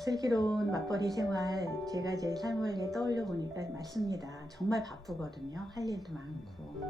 슬기로운 맞벌이 생활 제가 제 삶을 떠올려 보니까 맞습니다. 정말 바쁘거든요. 할 일도 많고.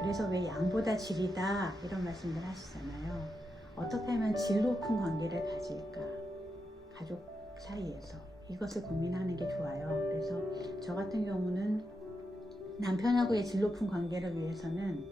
그래서 왜 양보다 질이다 이런 말씀들 하시잖아요. 어떻게 하면 질 높은 관계를 가질까? 가족 사이에서 이것을 고민하는 게 좋아요. 그래서 저 같은 경우는 남편하고의 질 높은 관계를 위해서는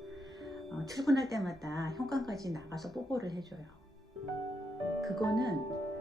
어, 출근할 때마다 현관까지 나가서 뽀뽀를 해줘요. 그거는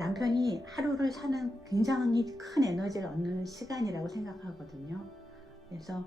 남편이 하루를 사는 굉장히 큰 에너지를 얻는 시간이라고 생각하거든요. 그래서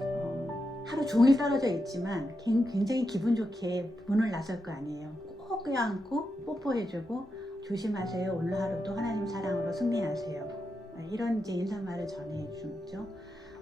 어, 하루 종일 떨어져 있지만 굉- 굉장히 기분 좋게 문을 나설 거 아니에요. 꼭 껴안고 뽀뽀해주고 조심하세요. 오늘 하루도 하나님 사랑으로 승리하세요. 이런 이제 인사말을 전해주죠.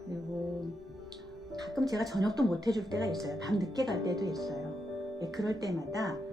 그리고 가끔 제가 저녁도 못 해줄 때가 있어요. 밤 늦게 갈 때도 있어요. 예, 그럴 때마다 뭐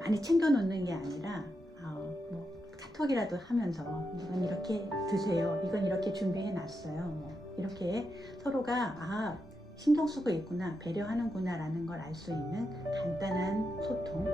많이 챙겨 놓는 게 아니라 어, 뭐 카톡이라도 하면서 이건 이렇게 드세요. 이건 이렇게 준비해 놨어요. 뭐 이렇게 서로가 아 신경 쓰고 있구나 배려하는구나라는 걸 알 수 있는 간단한 소통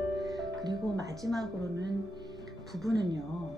그리고 마지막으로는 부부는요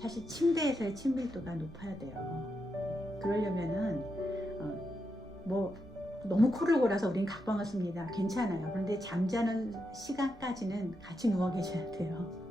사실 침대에서의 친밀도가 높아야 돼요. 그러려면은 어, 뭐 너무 코를 골아서 우린 각방을 씁니다. 괜찮아요. 그런데 잠자는 시간까지는 같이 누워 계셔야 돼요.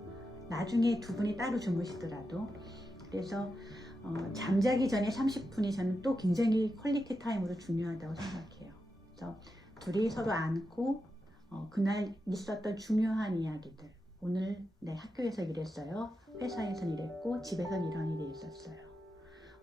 나중에 두 분이 따로 주무시더라도. 그래서 어, 잠자기 전에 30분이 저는 또 굉장히 퀄리티 타임으로 중요하다고 생각해요. 그래서 둘이 서로 안고 어, 그날 있었던 중요한 이야기들. 오늘 내 학교에서 이랬어요. 회사에선 이랬고 집에선 이런 일이 있었어요.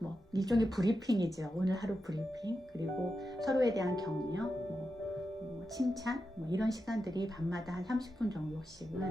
뭐 일종의 브리핑이죠. 오늘 하루 브리핑 그리고 서로에 대한 격려, 뭐, 뭐 칭찬, 뭐 이런 시간들이 밤마다 한 30분 정도씩은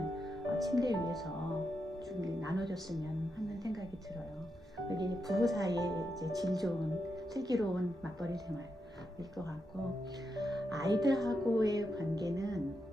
어, 침대 위에서 좀 나눠줬으면 하는 생각이 들어요. 여기 부부 사이에 이제 질 좋은 슬기로운 맞벌이 생활일 것 같고 아이들하고의 관계는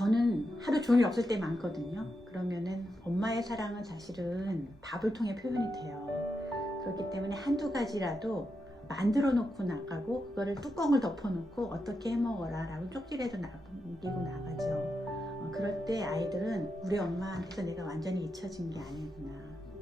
저는 하루 종일 없을 때 많거든요. 그러면은 엄마의 사랑은 사실은 밥을 통해 표현이 돼요. 그렇기 때문에 한두 가지라도 만들어 놓고 나가고 그거를 뚜껑을 덮어 놓고 어떻게 해 먹어라 라고 쪽지라도 남기고 나가죠. 어, 그럴 때 아이들은 우리 엄마한테서 내가 완전히 잊혀진 게 아니구나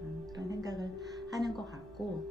음, 그런 생각을 하는 것 같고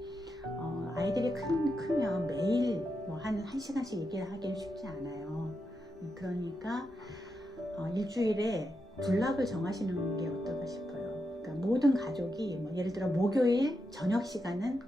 어, 아이들이 큰, 크면 매일 뭐한한 시간씩 얘기를 하기는 쉽지 않아요. 음, 그러니까 어, 일주일에 블락을 정하시는 게 어떨까 싶어요. 그러니까 모든 가족이 뭐 예를 들어 목요일 저녁 시간은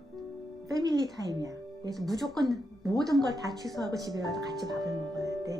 패밀리 타임이야. 그래서 무조건 모든 걸 다 취소하고 집에 가서 같이 밥을 먹어야 돼.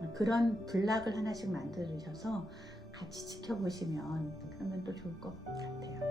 어, 그런 블락을 하나씩 만들으셔서 같이 지켜보시면 그러면 또 좋을 것 같아요.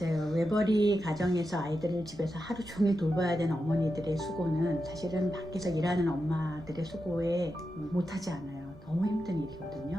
맞아요. 외벌이 가정에서 아이들을 집에서 하루 종일 돌봐야 되는 어머니들의 수고는 사실은 밖에서 일하는 엄마들의 수고에 못하지 않아요. 너무 힘든 일이거든요.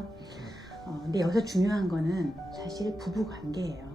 어, 근데 여기서 중요한 거는 사실 부부 관계예요.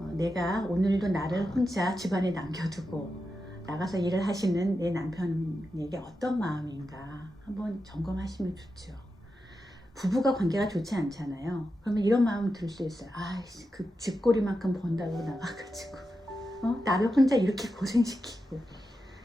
어, 내가 오늘도 나를 혼자 집안에 남겨두고 나가서 일을 하시는 내 남편에게 어떤 마음인가 한번 점검하시면 좋죠. 부부가 관계가 좋지 않잖아요. 그러면 이런 마음 들 수 있어요. 아, 그 집꼬리만큼 번다고 나가가지고 어? 나를 혼자 이렇게 고생시키고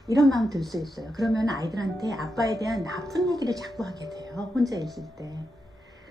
이런 마음 들 수 있어요. 그러면 아이들한테 아빠에 대한 나쁜 얘기를 자꾸 하게 돼요. 혼자 있을 때.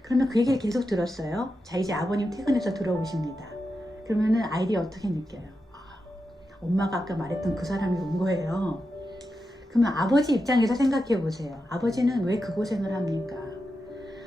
그러면 그 얘기를 계속 들었어요. 자 이제 아버님 퇴근해서 들어오십니다. 그러면은 아이들이 어떻게 느껴요? 아, 엄마가 아까 말했던 그 사람이 온 거예요. 그러면 아버지 입장에서 생각해 보세요. 아버지는 왜 그 고생을 합니까?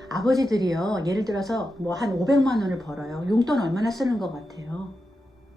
아버지들이요, 예를 들어서 뭐 한 500만 원을 벌어요. 용돈 얼마나 쓰는 것 같아요?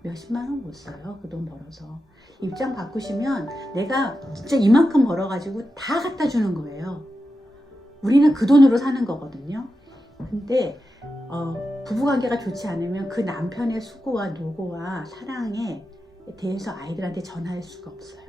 몇십만 원 못 써요. 그 돈 벌어서. 입장 바꾸시면 내가 진짜 이만큼 벌어가지고 다 갖다 주는 거예요. 우리는 그 돈으로 사는 거거든요. 근데 어, 부부관계가 좋지 않으면 그 남편의 수고와 노고와 사랑에 대해서 아이들한테 전할 수가 없어요.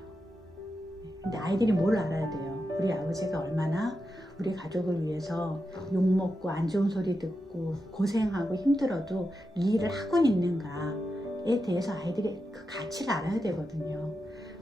근데 아이들이 뭘 알아야 돼요? 우리 아버지가 얼마나 우리 가족을 위해서 욕먹고 안 좋은 소리 듣고 고생하고 힘들어도 이 일을 하고 있는가에 대해서 아이들이 그 가치를 알아야 되거든요.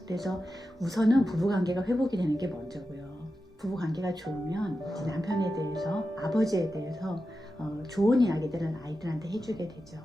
그래서 우선은 부부관계가 회복이 되는 게 먼저고요. 부부관계가 좋으면 남편에 대해서 아버지에 대해서 어, 좋은 이야기들은 아이들한테 해주게 되죠.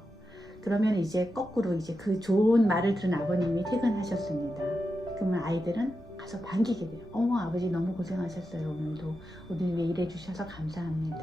그러면 이제 거꾸로 이제 그 좋은 말을 들은 아버님이 퇴근하셨습니다. 그러면 아이들은 가서 반기게 돼요. 어머 아버지 너무 고생하셨어요. 오늘도 우리 위해 일해 주셔서 감사합니다.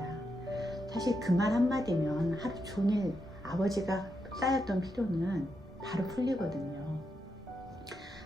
사실 그 말 한마디면 하루 종일 아버지가 쌓였던 피로는 바로 풀리거든요.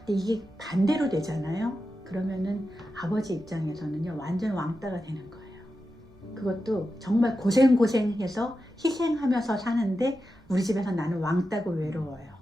근데 이게 반대로 되잖아요. 그러면은 아버지 입장에서는요 완전 왕따가 되는 거예요. 그것도 정말 고생고생해서 희생하면서 사는데 우리 집에서 나는 왕따고 외로워요.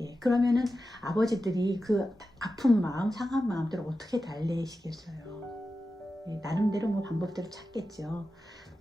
예, 그러면은 아버지들이 그 아픈 마음, 상한 마음들을 어떻게 달래시겠어요? 예, 나름대로 뭐 방법대로 찾겠죠.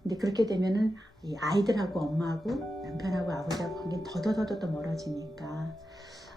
근데 그렇게 되면은 이 아이들하고 엄마하고 남편하고 아버지하고 관계는 더더더더 멀어지니까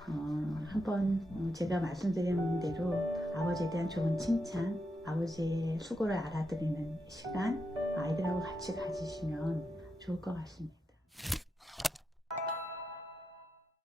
어, 한번 어, 제가 말씀드린 대로 아버지에 대한 좋은 칭찬, 아버지의 수고를 알아드리는 시간 아이들하고 같이 가지시면 좋을 것 같습니다.